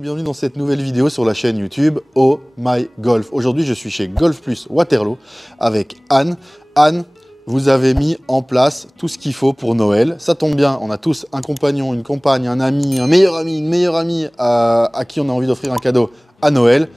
bienvenue dans cette nouvelle vidéo sur la chaîne YouTube Oh My Golf. Aujourd'hui, je suis chez Golf Plus Waterloo avec Anne. Anne, vous avez mis en place tout ce qu'il faut pour Noël. Ça tombe bien, on a tous un compagnon, une compagne, un ami, un meilleur ami, une meilleure amie à, à qui on a envie d'offrir un cadeau à Noël.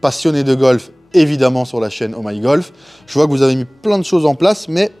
Passionné de golf, évidemment sur la chaîne Oh My Golf. Je vois que vous avez mis plein de choses en place, mais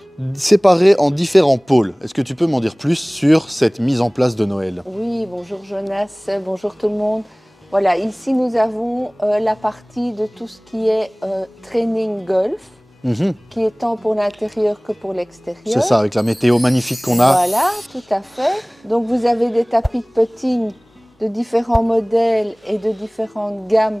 séparées en différents pôles. Est-ce que tu peux m'en dire plus sur cette mise en place de Noël? Oui, bonjour Jonas, bonjour tout le monde. Voilà, ici nous avons euh, la partie de tout ce qui est euh, training golf, Mhm. qui est tant pour l'intérieur que pour l'extérieur. C'est ça, avec la météo magnifique qu'on a. Voilà, tout à fait. Donc vous avez des tapis de putting de différents modèles et de différentes gammes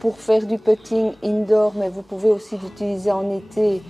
pour faire du putting indoor, mais vous pouvez aussi l'utiliser en été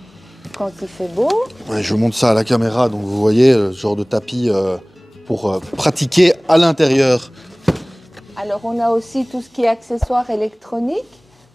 quand il fait beau. Ouais, je monte ça à la caméra, donc vous voyez euh, ce genre de tapis euh, pour euh, pratiquer à l'intérieur. Alors on a aussi tout ce qui est accessoires électroniques.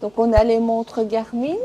Donc on a les montres Garmin,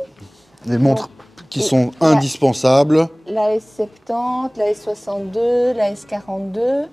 Des montres qui sont la- indispensables. la S70, la S62, la S42,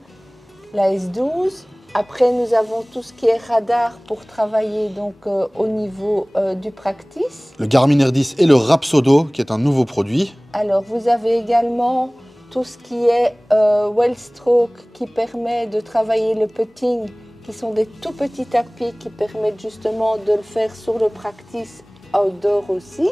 la S12. Après, nous avons tout ce qui est radar pour travailler donc euh, au niveau euh, du practice. Le Garmin R10 et le Rapsodo, qui est un nouveau produit. Alors, vous avez également tout ce qui est euh, well stroke qui permet de travailler le putting, qui sont des tout petits tapis qui permettent justement de le faire sur le practice outdoor aussi.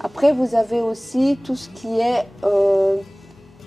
Après, vous avez aussi tout ce qui est euh,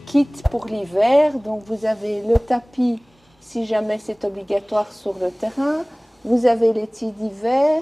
kit pour l'hiver. Donc, vous avez le tapis si jamais c'est obligatoire sur le terrain. Vous avez les tis d'hiver.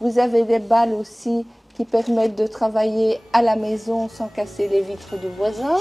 Vous avez des balles aussi qui permettent de travailler à la maison sans casser les vitres du voisin.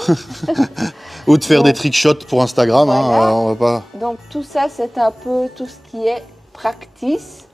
Ou de faire des trick shots pour Instagram. hein, Voilà. on va pas... Donc tout ça, c'est un peu tout ce qui est practice.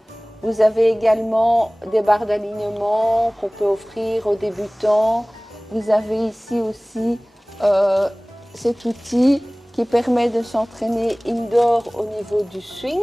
Vous avez également des barres d'alignement qu'on peut offrir aux débutants. Vous avez ici aussi euh, cet outil qui permet de s'entraîner indoor au niveau du swing.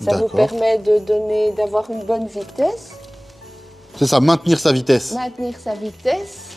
Ça vous permet de donner, d'avoir une bonne vitesse. C'est ça, maintenir sa vitesse. maintenir sa vitesse.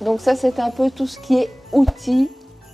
Donc ça, c'est un peu tout ce qui est outils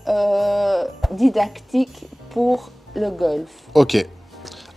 euh, didactiques pour le golf. Ok.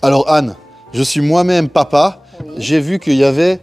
Alors Anne, je suis moi-même papa. Oui. J'ai vu qu'il y avait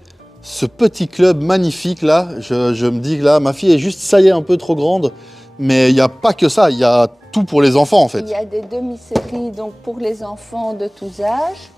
ce petit club magnifique là. Je, je me dis que là, ma fille est juste, ça y est, un peu trop grande. Mais il n'y a pas que ça, il y a tout pour les enfants en fait. Il y a des demi-séries donc pour les enfants de tous âges,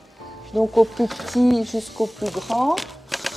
donc au plus petit jusqu'au plus grand.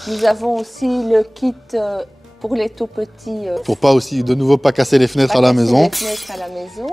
Nous avons aussi le kit euh, pour les tout petits. euh, Pour pas aussi, de nouveau, pas casser les fenêtres pas à la maison. les fenêtres à la maison.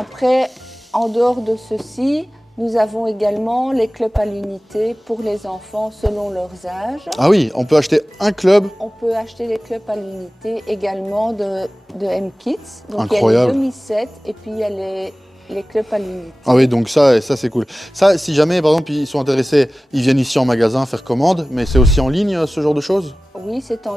Après, en dehors de ceci, nous avons également les clubs à l'unité pour les enfants selon leurs âges. Ah oui, on peut acheter un club. On peut acheter les clubs à l'unité également de, de M-Kits. Donc Incroyable. il y a les demi-sets et puis il y a les, les clubs à l'unité. Ah oui, donc ça, ça c'est cool. Ça, si jamais, par exemple, ils sont intéressés, ils viennent ici en magasin faire commande, mais c'est aussi en ligne, ce genre de choses? Oui, c'est en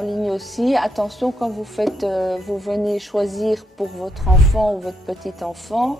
ligne aussi. Attention, quand vous faites, euh, vous venez choisir pour votre enfant ou votre petit enfant,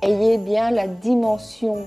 ayez bien la dimension.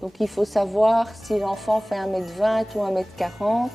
Donc il faut savoir si l'enfant fait 1m20 ou 1m40,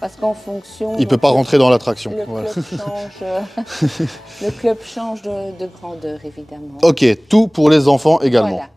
parce qu'en fonction... Il peut donc, pas rentrer dans l'attraction. Le Voilà. club change, le club change de, de grandeur, évidemment. Ok, tout pour les enfants également. Voilà.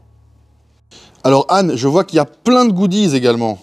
Alors Anne, je vois qu'il y a plein de goodies également.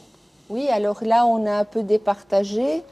Oui, alors là, on a un peu départagé.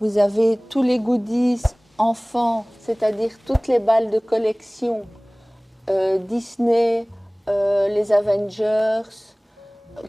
Vous avez tous les goodies enfants, c'est-à-dire toutes les balles de collection euh, Disney, euh, les Avengers,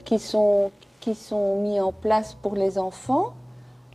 qui sont, qui sont mis en place pour les enfants.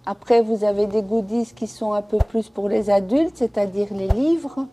Après, vous avez des goodies qui sont un peu plus pour les adultes, c'est-à-dire les livres.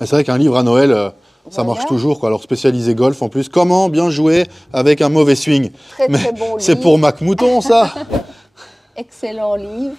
Et C'est vrai qu'un livre à Noël, euh, ça Voilà. marche toujours. Quoi. Alors spécialisé golf en plus. Comment bien jouer avec un mauvais swing? Très très bon C'est pour Mac Mouton ça Excellent livre.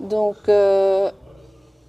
Donc, euh,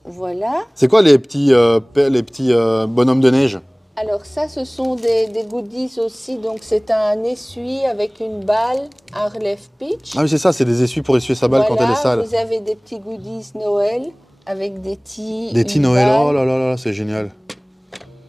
voilà. C'est quoi les petits, euh, les petits bonhommes de neige? Alors ça, ce sont des, des goodies aussi. Donc c'est un essuie avec une balle, un relève pitch. Ah oui, c'est ça, c'est des essuies pour essuyer sa balle quand elle est sale. Vous avez des petits goodies Noël avec des tis. Des petits Noël, balle. oh là là là, c'est génial.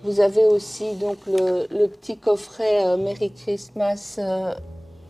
Vous avez aussi donc le, le petit coffret euh, Merry Christmas euh,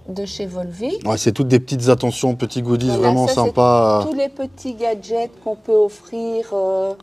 de chez Volvic. Ouais, c'est toutes des petites attentions, petits goodies Voilà, vraiment ça, sympas. Tous les petits gadgets qu'on peut offrir euh,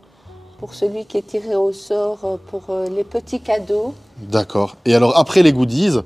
pour celui qui est tiré au sort euh, pour euh, les petits cadeaux. D'accord. Et alors, après les goodies,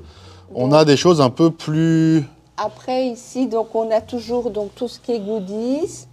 on a des choses un peu plus. Après ici, donc on a toujours donc tout ce qui est goodies.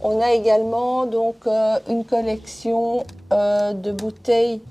On a également donc euh, une collection euh, de bouteilles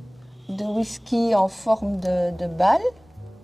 de whisky en forme de, de balle.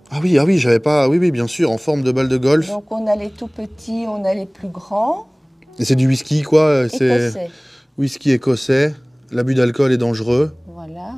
Ah oui, ah oui, j'avais pas. Oui, oui, bien sûr, en forme de balle de golf. Donc on a les tout petits, on a les plus grands. Et c'est du whisky, quoi. C'est whisky écossais. L'abus d'alcool est dangereux. Voilà.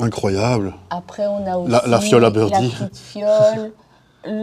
Incroyable. Après on a aussi La- la fiole à birdie. La petite fiole.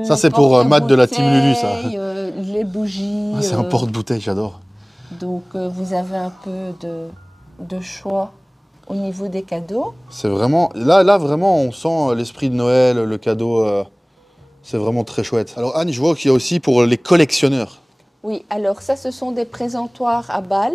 Ça, c'est pour, euh, Matt de la team Lulu, ça. euh, les bougies. Ah, c'est un euh, porte-bouteille, j'adore. Donc euh, vous avez un peu de, de choix au niveau des cadeaux. C'est vraiment. Là, là, vraiment, on sent l'esprit de Noël, le cadeau. C'est vraiment très chouette. Alors, Anne, je vois qu'il y a aussi pour les collectionneurs. Oui, alors ça, ce sont des présentoirs à balles.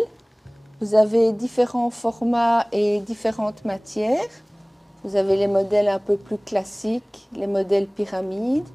Vous avez différents formats et différentes matières. Vous avez les modèles un peu plus classiques, les modèles pyramides.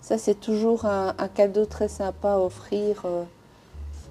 Ça, c'est toujours un, un cadeau très sympa à offrir euh,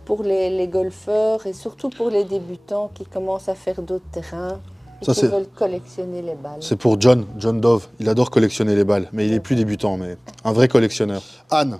pour les, les golfeurs et surtout pour les débutants qui commencent à faire d'autres terrains et Ça, qui c'est- veulent collectionner les balles. C'est pour John, John Dove. Il adore collectionner les balles, mais il est plus débutant, mais un vrai collectionneur. Anne,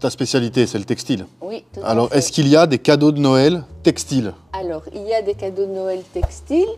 ta spécialité, c'est le textile. Oui, tout à Alors, est-ce qu'il y a des cadeaux de Noël textiles? Alors, il y a des cadeaux de Noël textiles.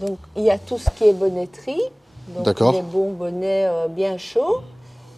Donc, il y a tout ce qui est bonnetterie. D'accord. Des bons bonnets euh, bien chauds,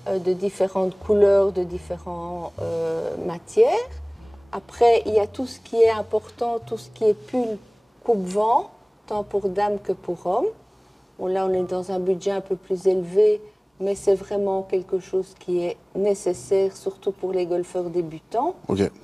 euh, de différentes couleurs, de différentes euh, matières. Après, il y a tout ce qui est important, tout ce qui est pull coupe-vent, tant pour dames que pour hommes. Bon, là, on est dans un budget un peu plus élevé, mais c'est vraiment quelque chose qui est nécessaire, surtout pour les golfeurs débutants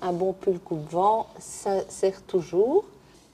un bon pull coupe-vent, ça sert toujours.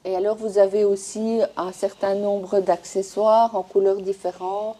Et alors, vous avez aussi un certain nombre d'accessoires en couleurs différentes,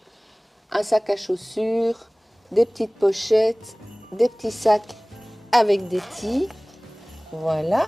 un sac à chaussures, des petites pochettes, des petits sacs avec des tis. Voilà.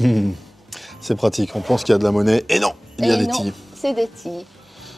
C'est pratique. On pense qu'il y a de la monnaie. Et non, il y a Et des non, tis. C'est des tis.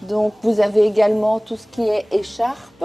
Donc, vous avez également tout ce qui est écharpe,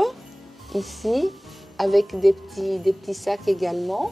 ici, avec des petits, des petits sacs également.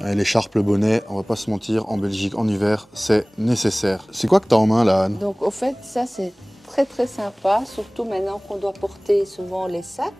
Ouais, L'écharpe, le bonnet, on va pas se mentir, en Belgique, en hiver, c'est nécessaire. C'est quoi que tu as en main là, Anne? Donc au fait, ça c'est très très sympa, surtout maintenant qu'on doit porter souvent les sacs.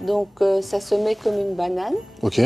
Donc euh, ça se met comme une banane, Ok,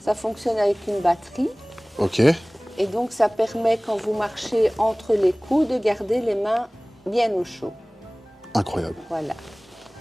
ça fonctionne avec une batterie ok. et donc ça permet quand vous marchez entre les coups de garder les mains bien au chaud. Incroyable. Voilà,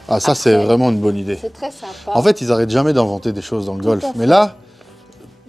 Ah, ça, c'est vraiment une bonne idée. c'est très sympa. En fait, ils arrêtent jamais d'inventer des choses dans le Tout golf. Mais là,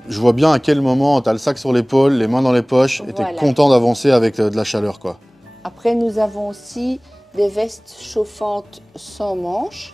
je vois bien à quel moment tu as le sac sur l'épaule, les mains dans les poches, et tu es Voilà. content d'avancer avec euh, de la chaleur, quoi. Après nous avons aussi des vestes chauffantes sans manches.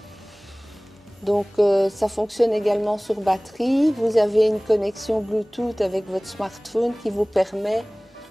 Donc euh, ça fonctionne également sur batterie. Vous avez une connexion Bluetooth avec votre smartphone qui vous permet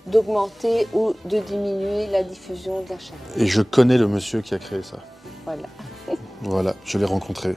d'augmenter ou de diminuer la diffusion de la chaleur. Et je connais le monsieur qui a créé ça. Voilà, Voilà, je l'ai rencontré.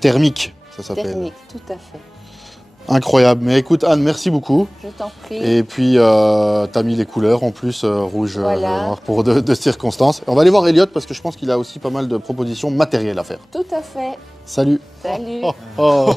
Thermique, ça s'appelle. thermique, tout à fait. Incroyable. Mais écoute, Anne, merci beaucoup. Je t'en prie. Et puis, euh, t'as mis les couleurs en plus, euh, rouge, euh, noir, pour de, de circonstances. On va aller voir Elliot parce que je pense qu'il a aussi pas mal de propositions matérielles à faire. Tout à fait. Salut. Salut. Oh, oh.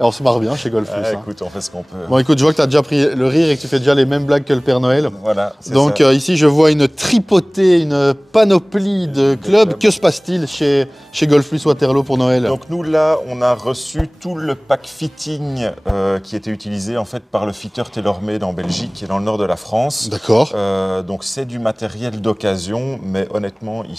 Et on se marre bien chez Golf Plus, Ah, hein. écoute, on fait ce qu'on peut. Bon, écoute, je vois que tu as déjà pris le rire et que tu fais déjà les mêmes blagues que le Père Noël. Voilà. Donc ça. euh, ici, je vois une tripotée, une panoplie de clubs. clubs. Que se passe-t-il chez, chez Golf Plus Waterloo pour Noël? Donc nous là, on a reçu tout le pack fitting euh, qui était utilisé en fait par le fitter TaylorMade en Belgique et dans le nord de la France. D'accord. Euh, donc c'est du matériel d'occasion, mais honnêtement, ils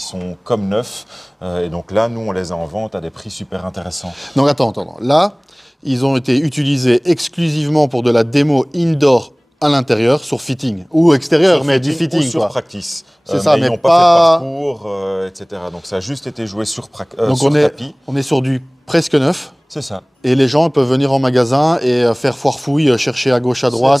sont comme neufs. Euh, et donc là, nous, on les a en vente à des prix super intéressants. Donc attends, attends. Là, ils ont été utilisés exclusivement pour de la démo indoor à l'intérieur sur fitting ou extérieur, Sur mais du ou fitting sur quoi. practice. C'est ça, ils mais n'ont pas- pas fait de parcours, euh, etc. Donc ça a juste été joué sur, euh, Donc sur on est, tapis. on est sur du presque neuf. C'est ça. Et les gens peuvent venir en magasin et euh, faire foire fouille, euh, chercher à gauche, à droite,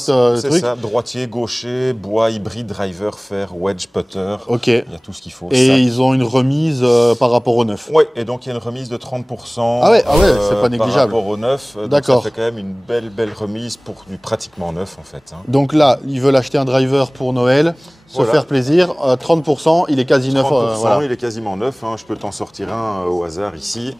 C'est- euh, C'est ça, droitier, gaucher, bois, hybride, driver, fer, wedge, putter. Ok. Il y a tout ce qu'il faut. Et ils ont une remise euh, par rapport au neuf. Oui, et donc il y a une remise de 30%. Ah ouais, ah ouais, c'est pas négligeable. Par rapport au neuf. Donc D'accord. Ça fait quand même une belle, belle remise pour du pratiquement neuf en fait. hein. Donc là, ils veulent acheter un driver pour Noël, se faire plaisir. euh, 30%, il est quasi neuf. 30%, euh, voilà. il est quasiment neuf. hein. Je peux t'en sortir un euh, au hasard ici.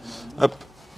Hop,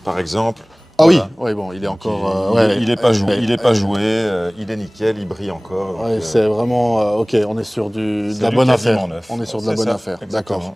par exemple. Ah oui, Voilà. ouais, bon, il est encore. il, euh, il est- ouais, il est pas ouais, il est pas joué, euh, il est nickel, il brille encore. euh, c'est vraiment. euh, ok, on est sur du, de la bonne affaire. neuf. On est sur de la bonne ça, affaire. D'accord.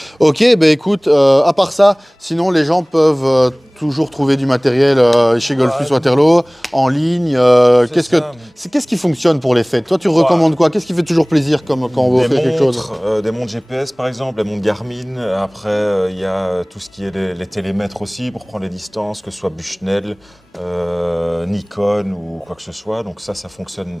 Ok, ben écoute, à part ça, sinon les gens peuvent toujours trouver du matériel euh, chez Golf Plus Ouais. Waterloo, en ligne. euh, C'est Qu'est-ce que ça. c'est qu'est-ce qui fonctionne pour les fêtes? Toi, tu recommandes quoi? Qu'est-ce qui fait toujours plaisir comme quand on veut des offrir quelque chose? montres, euh, des montres GPS par exemple, des montres Garmin. Après, euh, il y a euh, tout ce qui est les, les télémètres aussi pour prendre les distances, que ce soit Bushnell, euh, Nikon ou quoi que ce soit. Donc ça, ça fonctionne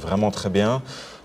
vraiment très bien.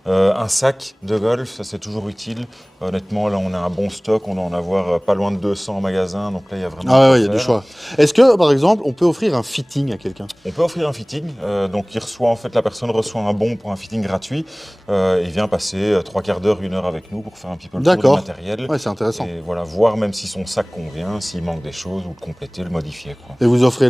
Euh, un sac de golf, ça c'est toujours utile. Honnêtement, là on a un bon stock, on doit en avoir euh, pas loin de 200 en magasin, donc là il y a vraiment. Ah ouais, il y a du choix. Est-ce que, par exemple, on peut offrir un fitting à quelqu'un? On peut offrir un fitting, euh, donc il reçoit en fait la personne reçoit un bon pour un fitting gratuit euh, et vient passer trois quarts d'heure, une heure avec nous pour faire un petit peu le tour du matériel. Ouais, c'est intéressant. Et voilà, voir même si son sac convient, s'il manque des choses, ou le compléter, le modifier. Quoi. Et vous offrez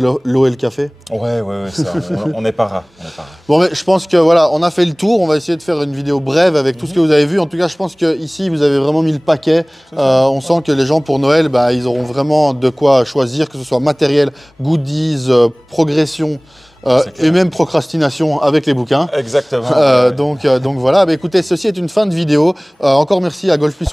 l'eau et le café? Ouais, ouais, ouais, ça, on- on n'est pas rare. on n'est pas rare. Bon, mais je pense que voilà, on a fait le tour. On va essayer de faire une vidéo brève avec tout ce que vous avez vu. En tout cas, je pense que ici, vous avez vraiment mis le paquet. Euh, on sent que les gens pour Noël, bah, ils auront vraiment de quoi choisir, que ce soit matériel, goodies, euh, progression euh, et même procrastination avec les bouquins. Exactement. Euh, ouais. donc, euh, donc voilà, Bah, écoutez, ceci est une fin de vidéo. Euh, encore merci à Golf Plus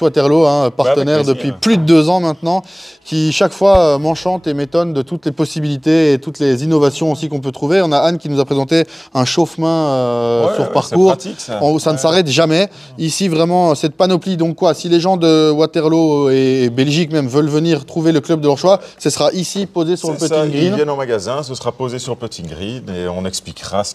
Waterloo, hein, partenaire depuis plus de deux ans maintenant, qui chaque fois euh, m'enchante et m'étonne de toutes les possibilités et toutes les innovations aussi qu'on peut trouver. On a Anne qui nous a présenté un chauffe-main euh, Ouais, sur ouais, parcours. c'est pratique, ça. On- ça ne Ouais. s'arrête jamais. Ici, vraiment, cette panoplie. Donc, quoi, si les gens de Waterloo et Belgique même veulent venir trouver le club de leur choix, ce sera ici, posé sur le C'est petit ça, ils green. viennent au magasin, ce sera posé sur Putting Green et on expliquera ce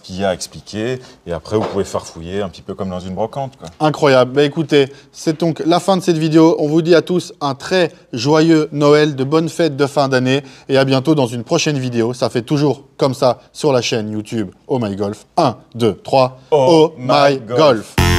qu'il y a à expliquer. Et après, vous pouvez farfouiller un petit peu comme dans une brocante. Quoi. Incroyable. Bah écoutez, c'est donc la fin de cette vidéo. On vous dit à tous un très joyeux Noël, de bonnes fêtes de fin d'année et à bientôt dans une prochaine vidéo. Ça fait toujours comme ça sur la chaîne YouTube Oh My Golf. 1, 2, 3. Oh Oh My My Golf. Golf.